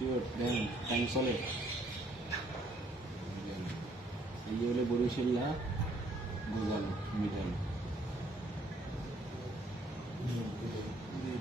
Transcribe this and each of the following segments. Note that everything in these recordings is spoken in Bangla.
শিওর দেন টাইম চলে এই হলে বরিশাল্লা গোজাল মিটালো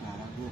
ভাড়া গো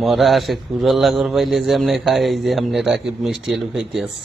মরা আসে কুড়াল লাগর পাইলে যেমনে খায় এই যে এমনি রাকিব মিষ্টি আলু খাইতে আছে।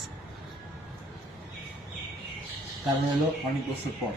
কারণ হলো অনেক বছর পর।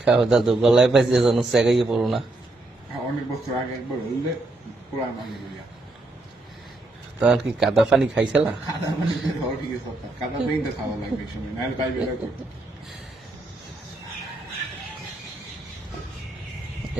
খাও দাদু গলায় পাইছে যেন চেগাইয়ে পড়ো না। হ্যাঁ, অনেক বছর আগে একবার হইলে হইয়া তখন কি কাদা পানি খাইছিলা কাদা পানি খাওয়া ঠিক আছে কাদা পানি তো খাওয়া লাগবে সময় নাহলে পাইবে না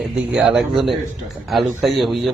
এদিকে আর একজনে আলু খাইয়ে হইয়ে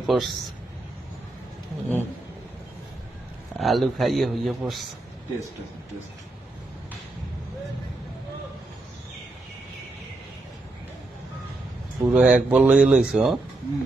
হুম। আলু খাইয়ে হইয়ে টেস্ট পুরো এক বললই লইছ? হুম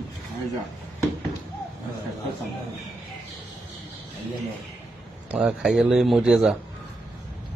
খাইয়ে লই মরিয়ে যা।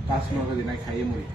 পাঁচ মাস খাইয়ে মরি।